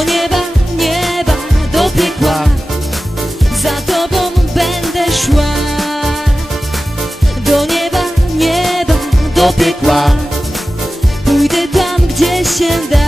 Do nieba, nieba, do piekła. Za tobą będę szła. Do nieba, nieba, do piekła. Pójdę tam, gdzie się da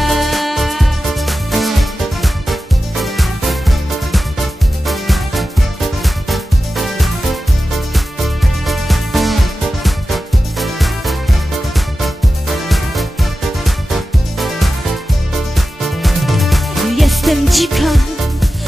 Jestem dzika,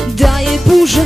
daję burzę.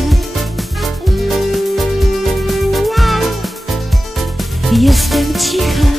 Jestem cicha,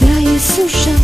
daję suszę.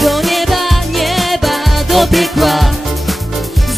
Do nieba, nieba, do piekła.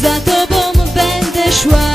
Za tobą będę szła.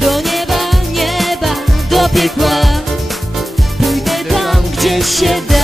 Do nieba, nieba, do piekła. Pójdę tam, gdzie się da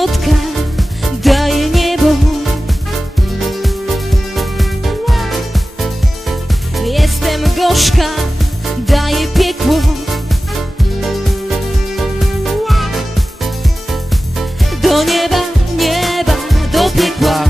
słodka daje niebo. Jestem gorzka, daje piekło. Do nieba, nieba, do piekła.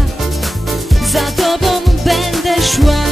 Za tobą będę szła.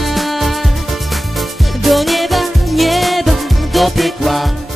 Do nieba, nieba, do piekła.